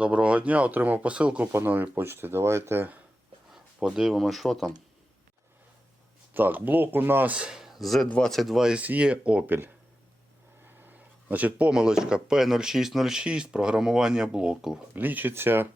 Доброго дня, отримав посилку по новій почті. Давайте подивимося, що там. Так, блок у нас Z22SE Opel. Значить, помилочка P0606 програмування блоку. Лічиться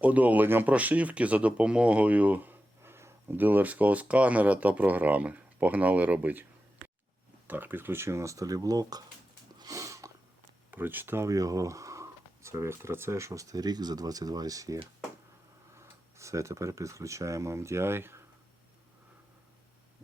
оновленням прошивки за допомогою дилерського сканера та програми. Погнали робити. Так, підключив на столі блок. Прочитав його. Це Vectra C, 6 рік за 22 SE. Все, тепер підключаємо MDI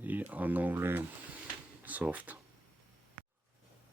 і оновлюємо софт.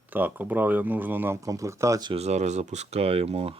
Так, обрав я нужну нам комплектацію. Зараз запускаємо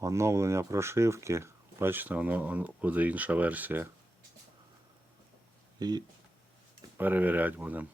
оновлення прошивки. Бачите, воно буде інша версія. І перевіряти будемо.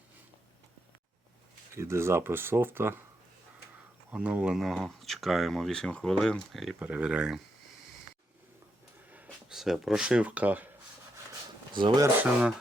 Іде запис софта оновленого. Чекаємо 8 хвилин і перевіряємо. Все, прошивка завершена.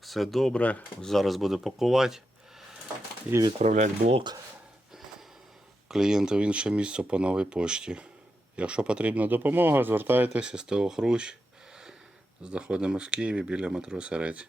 Все добре. Зараз буде пакувати і відправляти блок клієнту в інше місце по новій пошті. Якщо потрібна допомога, звертайтеся з СТО Хрущ. Знаходимося в Києві біля метро Серець.